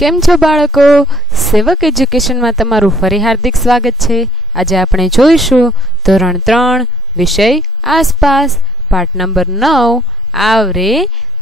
કેમ છો બાળકો? સેવક એજ્યુકેશનમાં તમારું ફરી હાર્દિક સ્વાગત છે. આજે આપણે જોઈશું ધોરણ ત્રણ, વિષય આસપાસ. પાઠ નંબર નવ, આવરે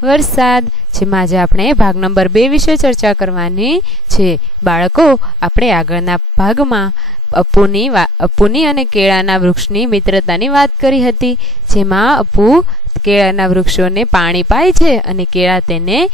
વરસાદ, જેમાં આજે આપણે ભાગ નંબર બે વિશે ચર્ચા કરવાની છે. બાળકો, આપણે આગળના ભાગમાં અપુની અપુની અને કેળાના વૃક્ષની મિત્રતાની વાત કરી હતી, જેમાં અપુ કેળાના વૃક્ષોને પાણી પાય છે અને કેળા તેને,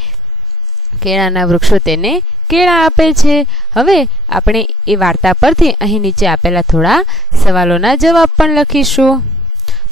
કેળાના વૃક્ષો તેને કેળા આપે છે. હવે આપણે એ વાર્તા પરથી અહીં નીચે આપેલા થોડા સવાલોના જવાબ પણ લખીશું.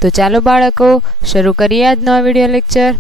તો ચાલો બાળકો, શરૂ કરીએ આજનો વીડિયો લેક્ચર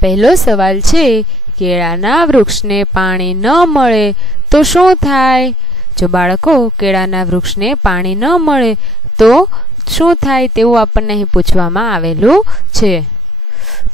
પહેલો સવાલ છે, કેળાના વૃક્ષને પાણી ન મળે તો શું થાય? જો બાળકો, કેળાના વૃક્ષને પાણી ન મળે તો શું થાય તેવું આપણને અહીં પૂછવામાં આવેલું છે.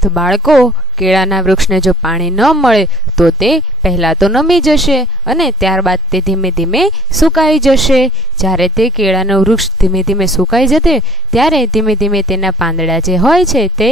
તો બાળકો કેળાના વૃક્ષને જો પાણી ન મળે, તો તે પહેલાં તો નમી જશે અને ત્યારબાદ તે ધીમે ધીમે સુકાઈ જશે. જ્યારે તે કેળાનું વૃક્ષ ધીમે ધીમે સુકાઈ જશે ત્યારે ધીમે ધીમે તેના પાંદડા જે હોય છે તે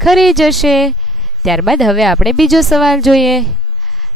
ખરી જશે. ત્યારબાદ હવે આપણે બીજો સવાલ જોઈએ.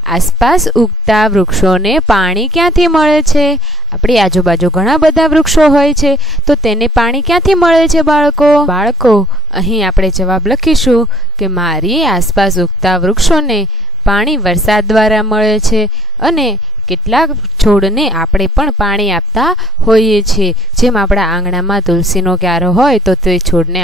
આસપાસ ઉગતા વૃક્ષોને પાણી ક્યાંથી મળે છે? આપણી આજુબાજુ ઘણા બધા વૃક્ષો હોય છે, તો તેને પાણી ક્યાંથી મળે છે બાળકો? બાળકો, અહીં આપણે જવાબ લખીશું કે મારી આસપાસ ઉગતા વૃક્ષોને પાણી વરસાદ દ્વારા મળે છે અને કેટલાક છોડને આપણે પણ પાણી આપતા હોઈએ છીએ. જેમ આપણા આંગણામાં તુલસીનો ક્યારો હોય તો તે છોડને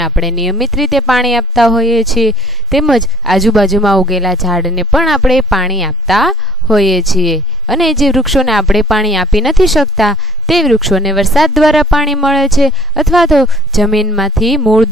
આપણે નિયમિત રીતે પાણી આપતા હોઈએ છીએ. તેમજ આજુબાજુમાં ઉગેલા ઝાડને પણ આપણે પાણી આપતા હોઈએ છીએ. અને જે વૃક્ષોને આપણે પાણી આપી નથી શકતા, તે વૃક્ષોને વરસાદ દ્વારા પાણી મળે છે. અથવા તો જમીનમાંથી મૂળ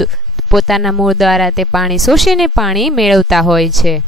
પોતાના મૂળ દ્વારા તે પાણી શોષીને પાણી મેળવતા હોય છે.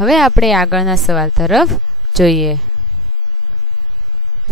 હવે આપણે આગળના સવાલ તરફ જોઈએ.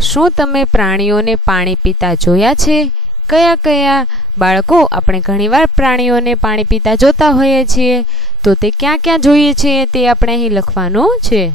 શું તમે પ્રાણીઓને પાણી પીતા જોયા છે? કયા કયા બાળકો આપણે ઘણીવાર પ્રાણીઓને પાણી પીતા જોતા હોઈએ છીએ? તો તે ક્યાં ક્યાં જોઈએ છીએ તે આપણે અહીં લખવાનું છે.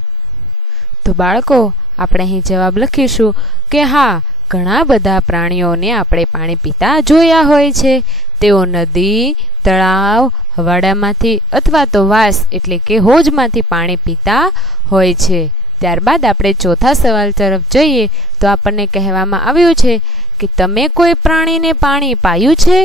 તો બાળકો, આપણે અહીં જવાબ લખીશું કે હા, ઘણા બધા પ્રાણીઓને આપણે પાણી પીતા જોયા હોય છે. તેઓ નદી, તળાવ, હવાડામાંથી અથવા તો વાસ એટલે કે હોજમાંથી પાણી પીતા હોય છે. ત્યારબાદ આપણે ચોથા સવાલ તરફ જઈએ, તો આપણને કહેવામાં આવ્યું છે કે તમે કોઈ પ્રાણીને પાણી પાયું છે?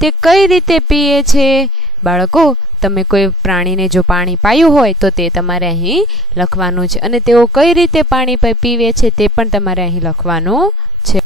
તે કઈ રીતે પીએ છે? બાળકો, તમે કોઈ પ્રાણીને જો પાણી પાયું હોય, તો તે તમારે અહીં લખવાનું છે. અને તેઓ કઈ રીતે પાણી પીવે છે તે પણ તમારે અહીં લખવાનું છે.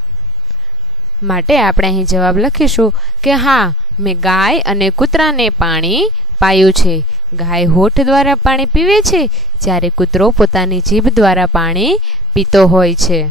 માટે આપણે અહીં જવાબ લખીશું કે હા, મેં ગાય અને કૂતરાને પાણી પાયું છે. ગાય હોઠ દ્વારા પાણી પીવે છે, જ્યારે કૂતરો પોતાની જીભ દ્વારા પાણી પીતો હોય છે.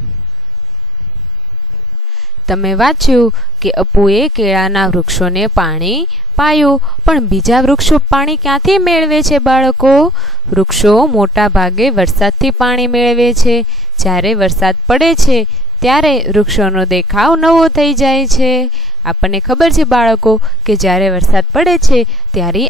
તમે વાંચ્યું કે અપુએ કેળાના વૃક્ષોને પાણી પાયું, પણ બીજા વૃક્ષો પાણી ક્યાંથી મેળવે છે બાળકો? વૃક્ષો મોટા ભાગે વરસાદથી પાણી મેળવે છે. જ્યારે વરસાદ પડે છે, ત્યારે વૃક્ષોનો દેખાવ નવો થઈ જાય છે. આપણને ખબર છે બાળકો કે જ્યારે વરસાદ પડે છે, ત્યારે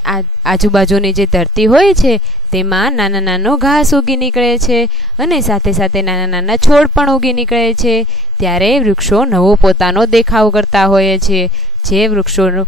આજુબાજુની જે ધરતી હોય છે, તેમાં નાના નાનો ઘાસ ઉગી નીકળે છે અને સાથે સાથે નાના નાના છોડ પણ ઉગી નીકળે છે. ત્યારે વૃક્ષો નવો પોતાનો દેખાવ કરતા હોય છે. જે વૃક્ષોનું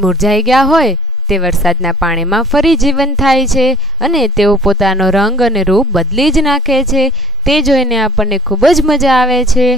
મુરઝાઈ ગયા હોય, તે વરસાદના પાણીમાં ફરી જીવન થાય છે અને તેઓ પોતાનો રંગ અને રૂપ બદલી જ નાખે છે. તે જોઈને આપણને ખૂબ જ મજા આવે છે.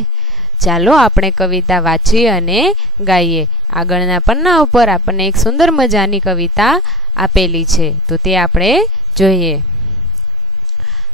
ચાલો આપણે કવિતા વાંચીએ અને ગાઈએ. આગળના પન્ના ઉપર આપણને એક સુંદર મજાની કવિતા આપેલી છે. તો તે આપણે જોઈએ.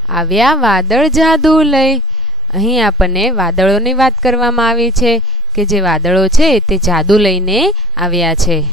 આવ્યા વાદળ જાદુ લઈ. અહીં આપણને વાદળોની વાત કરવામાં આવી છે કે જે વાદળો છે તે જાદુ લઈને આવ્યા છે.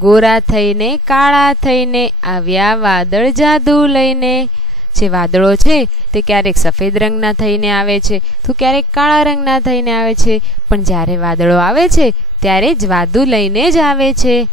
ગોરા થઈને, કાળા થઈને આવ્યા વાદળ જાદુ લઈને. જે વાદળો છે તે ક્યારેક સફેદ રંગના થઈને આવે છે, તો ક્યારેક કાળા રંગના થઈને આવે છે. પણ જ્યારે વાદળો આવે છે, ત્યારે જ વાદુ લઈને જ આવે છે.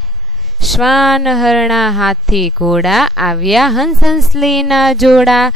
શ્વાન હરણા હાથી ઘોડા આવ્યા હંસ હંસલીના જોડા.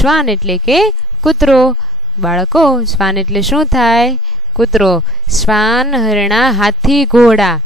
શ્વાન એટલે કે કૂતરો. બાળકો, શ્વાન એટલે શું થાય? કૂતરો. શ્વાન હરણા હાથી ઘોડા.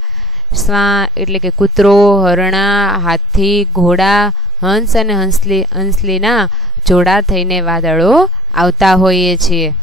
શ્વા એટલે કે કૂતરો, હરણા હાથી ઘોડા. હંસ અને હંસલી, હંસલીના જોડા થઈને વાદળો આવતા હોઈએ છીએ.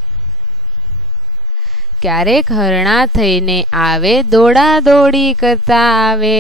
ક્યારેક હરણા થઈને આવે દોડા દોડી કરતા આવે.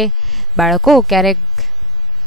બાળકો, ક્યારેક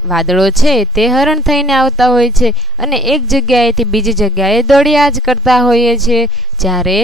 વાદળો છે તે હરણ થઈને આવતા હોય છે અને એક જગ્યાએથી બીજી જગ્યાએ દોડ્યા જ કરતા હોઈએ છીએ. જ્યારે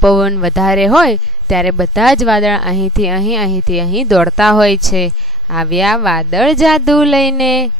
પવન વધારે હોય, ત્યારે બધા જ વાદળ અહીંથી અહીં અહીંથી અહીં દોડતા હોય છે. આવ્યા વાદળ જાદુ લઈને.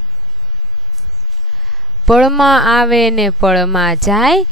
પળમાં આવે ને પળમાં જાય,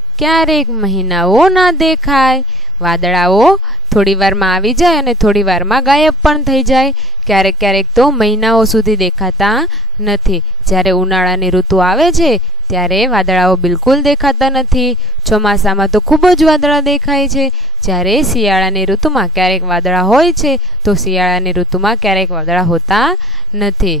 ક્યારેક મહિનાઓ ના દેખાય. વાદળાઓ થોડી વારમાં આવી જાય અને થોડી વારમાં ગાયબ પણ થઈ જાય. ક્યારેક ક્યારેક તો મહિનાઓ સુધી દેખાતા નથી. જ્યારે ઉનાળાની ઋતુ આવે છે ત્યારે વાદળાઓ બિલકુલ દેખાતા નથી. ચોમાસામાં તો ખૂબ જ વાદળા દેખાય છે. જ્યારે શિયાળાની ઋતુમાં ક્યારેક વાદળા હોય છે, તો શિયાળાની ઋતુમાં ક્યારેક વાદળા હોતા નથી.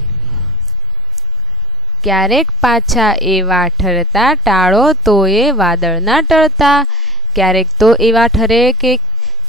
ક્યારેક પાછા એવા ઠરતા ટાળો તો એ વાદળના ટળતા. ક્યારેક તો એવા ઠરે કે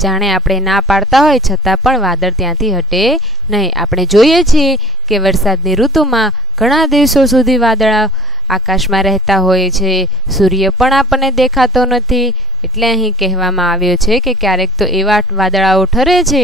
જાણે આપણે ના પાડતા હોય, છતાં પણ વાદળ ત્યાંથી હટે નહીં. આપણે જોઈએ છીએ કે વરસાદની ઋતુમાં ઘણા દિવસો સુધી વાદળા આકાશમાં રહેતા હોય છે, સૂર્ય પણ આપણને દેખાતો નથી. એટલે અહીં કહેવામાં આવ્યો છે કે ક્યારેક તો એવા વાદળાઓ ઠરે છે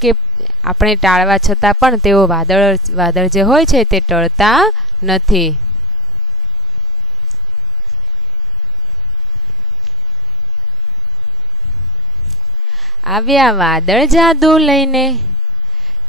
કે આપણે ટાળવા છતાં પણ તેઓ વાદળ વાદળ જે હોય છે તે ટળતા નથી. આવ્યા વાદળ જાદુ લઈને.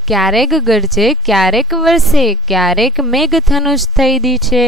ક્યારેક ગરજે, ક્યારેક વરસે, ક્યારેક મેઘધનુષ થઈ દી છે.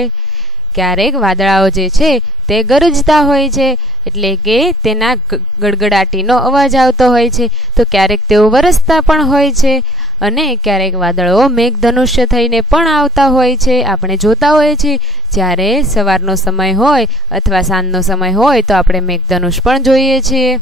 ક્યારેક વાદળાઓ જે છે, તે ગરજતા હોય છે, એટલે કે તેના ગડગડાટીનો અવાજ આવતો હોય છે. તો ક્યારેક તેઓ વરસતા પણ હોય છે અને ક્યારેક વાદળો મેઘધનુષ્ય થઈને પણ આવતા હોય છે. આપણે જોતા હોઈએ છીએ, જ્યારે સવારનો સમય હોય અથવા સાંજનો સમય હોય, તો આપણે મેઘધનુષ પણ જોઈએ છીએ.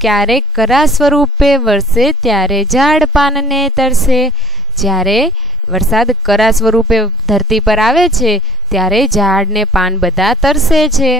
ક્યારેક કરા સ્વરૂપે વરસે, ત્યારે ઝાડ પાનને તરસે. જ્યારે વરસાદ કરા સ્વરૂપે ધરતી પર આવે છે ત્યારે ઝાડને પાન બધા તરસે છે.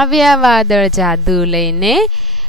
આવ્યા વાદળ જાદુ લઈને,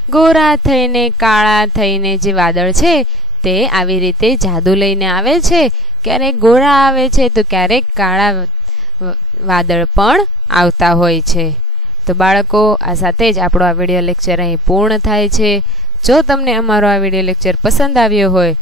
ગોરા થઈને, કાળા થઈને જે વાદળ છે, તે આવી રીતે જાદુ લઈને આવે છે. ક્યારેક ગોરા આવે છે, તો ક્યારેક કાળા વાદળ પણ આવતા હોય છે. તો બાળકો, આ સાથે જ આપણો આ વીડિયો લેક્ચર અહીં પૂર્ણ થાય છે. જો તમને અમારો આ વીડિયો લેક્ચર પસંદ આવ્યો હોય,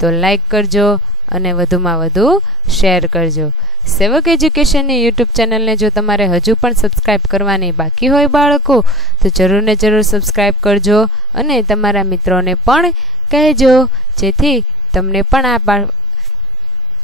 તો લાઈક કરજો અને વધુમાં વધુ શેર કરજો. સેવક એજ્યુકેશનની યુટ્યુબ ચેનલને જો તમારે હજુ પણ સબસ્ક્રાઇબ કરવાની બાકી હોય બાળકો, તો જરૂર ને જરૂર સબસ્ક્રાઇબ કરજો અને તમારા મિત્રોને પણ કહેજો, જેથી તમને પણ આ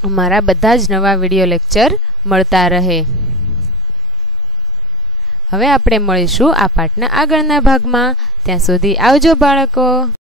અમારા બધા જ નવા વીડિયો લેક્ચર મળતા રહે. હવે આપણે મળીશું આ પાઠના આગળના ભાગમાં. ત્યાં સુધી આવજો બાળકો.